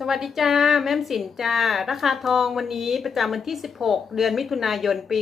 สวัสดีจ้า แม่มสินจ้า ราคาทองวันนี้ประจำวันที่ 16 เดือนมิถุนายน ปี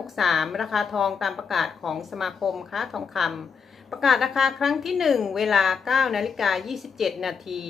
2563 ราคาทองตามประกาศของสมาคมค้าทองคำประกาศราคาครั้งที่ 1 เวลา 9 นาฬิกา 27 นาที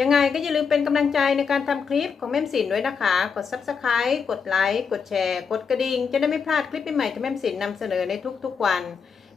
ยังไงก็อย่าลืมเป็นกำลังใจในการทำคลิปของแม่มสินด้วยนะคะ กด Subscribe กดไลค์กดแชร์ กดกระดิ่ง จะได้ไม่พลาดคลิปใหม่ๆที่แม่มสินนำเสนอในทุกๆวัน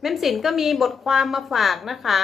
แม่มสินก็มีบทความมาฝากนะคะ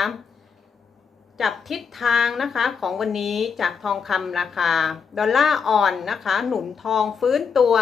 จับทิศทางนะคะของวันนี้จากทองคำราคา ดอลลาร์อ่อนนะคะ หนุนทองฟื้นตัว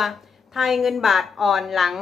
ไทยเงินบาทอ่อนหลัง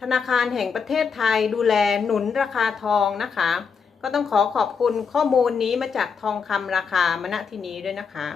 ธนาคารแห่งประเทศไทยดูแลหนุนราคาทองนะคะ ก็ต้องขอขอบคุณข้อมูลนี้มาจากทองคำราคามณที่นี้ด้วยนะคะ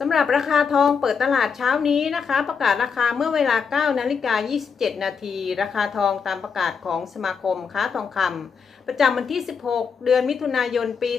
สำหรับราคาทองเปิดตลาดเช้านี้นะคะ ประกาศราคาเมื่อเวลา 9นาฬิกา27 นาที ราคาทองตามประกาศของสมาคมค้าทองคำประจำวันที่ 16 เดือนมิถุนายนปี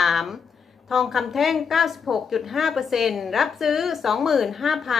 2563 ทองคำแท่ง 96.5%รับซื้อ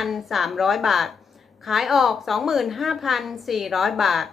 25,300 บาท ขายออก 25,400 บาท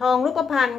ทองรูปพรรณ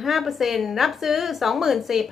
96.5%รับซื้อ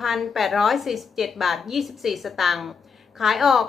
24,847 บาท 24 สตางค์ ขายออก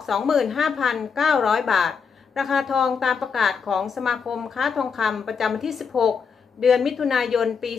25,900 บาท ราคาทองตามประกาศของสมาคมค้าทองคำประจำวันที่ 16 เดือนมิถุนายน ปี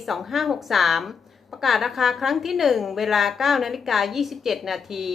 2563 ประกาศราคาครั้งที่ 1 เวลา 9นาฬิกา27 นาที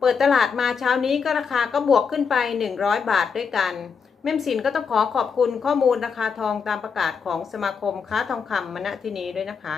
เปิดตลาดมาเช้านี้ก็ราคาก็บวกขึ้นไป 100 บาทด้วยกันแม่มสินก็ต้องขอขอบคุณข้อมูลราคาทองตามประกาศของสมาคมค้าทองคำมณที่นี้ด้วยนะคะ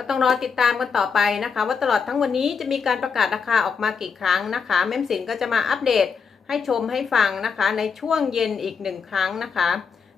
ก็ต้องรอติดตามกันต่อไปนะคะ ว่าตลอดทั้งวันนี้จะมีการประกาศราคาออกมากี่ครั้งนะคะ แม่มสินก็จะมาอัปเดตให้ชมให้ฟังนะคะ ในช่วงเย็นอีกหนึ่งครั้งนะคะ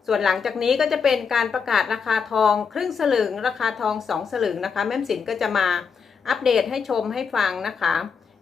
ส่วนหลังจากนี้ก็จะเป็นการประกาศราคาทองครึ่งสลึง ราคาทองสองสลึงนะคะ แม่มสินก็จะมาอัปเดตให้ชมให้ฟังนะคะ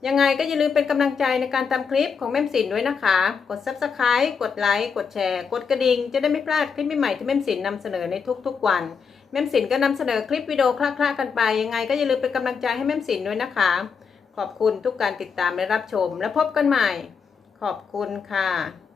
ยังไงก็อย่าลืมเป็นกำลังใจในการทำคลิปของแม่มสินด้วยนะคะ กด subscribe กดไลค์ กดแชร์ กดกระดิ่ง จะได้ไม่พลาดคลิปใหม่ๆที่แม่มสินนำเสนอในทุกๆวัน แม่มสินก็นำเสนอคลิปวิดีโอคลาๆกันไป ยังไงก็อย่าลืมเป็นกำลังใจให้แม่มสินด้วยนะคะ ขอบคุณทุกการติดตามและรับชม และพบกันใหม่ ขอบคุณค่ะ